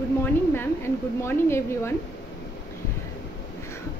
Good morning, ma'am, and good morning, everyone.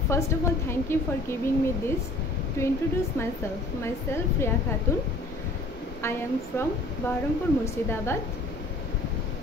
First of all, thank you for giving me this to introduce myself. Myself, Riya Khatun. I am from Baharampur, Murshidabad.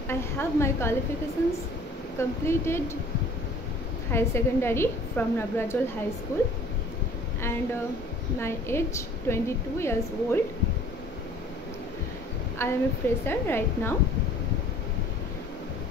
I have my qualifications completed high secondary from Nagrajol High School and uh, my age 22 years old. I am a fresher right now.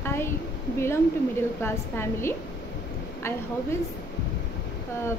I belong to middle class family. I always uh,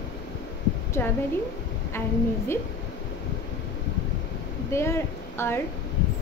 traveling and music. There are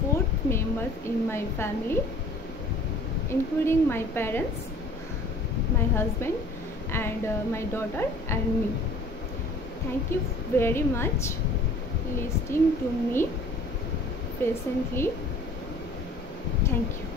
four members in my family, including my parents, my husband, and uh, my daughter and me. Thank you very much listening to me patiently. Thank you.